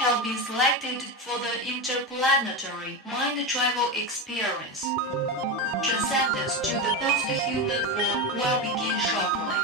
have been selected for the interplanetary mind travel experience. Transcendence to the post-human form will begin shortly.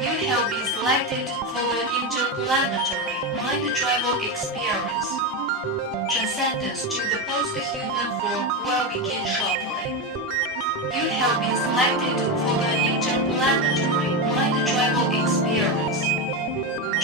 You have been selected for the interplanetary mind travel experience. Transcendence to the post-human form will begin shortly. You have been selected for the interplanetary mind travel experience.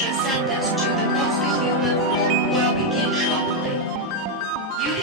Transcendence to the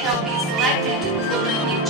Have been selected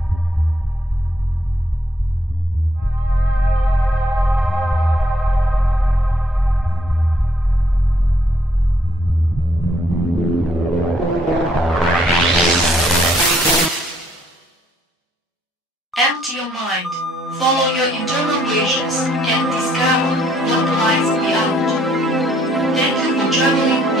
to your mind, follow your internal visions, and discover what lies beyond. Thank you for traveling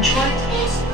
door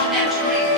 now entering